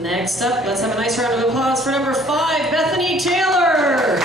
Next up, let's have a nice round of applause for number five, Bethany Taylor.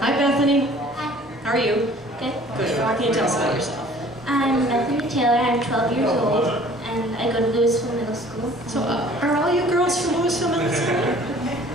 Hi, Bethany. Hi. How are you? Good. Good. What can you tell us about yourself? I'm Bethany Taylor. I'm 12 years old, and I go to Lewisville Middle School. So, uh, are all you girls from Lewisville Middle School?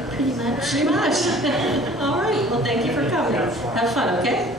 Pretty much. Pretty much. all right. Well, thank you for coming. Have fun, okay?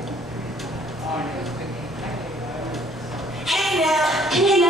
Hey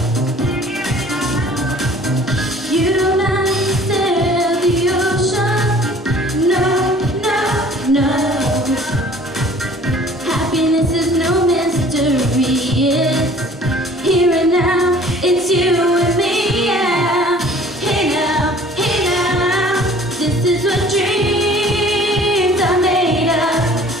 It's you and me. Yeah. Hey now, hey now. This is what dreams are made of.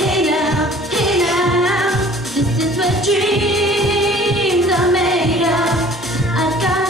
Hey now, hey now. This is what dreams are made of. I've got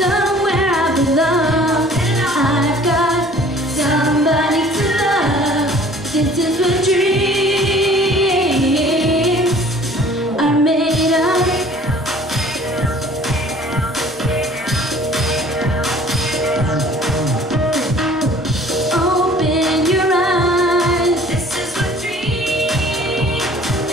somewhere I belong. I've got somebody to love. This is what dreams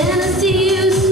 of. Then I see you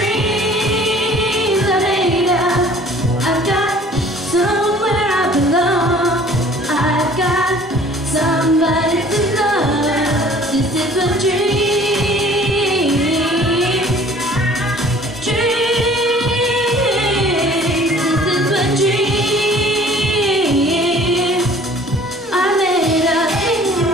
is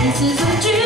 This is what you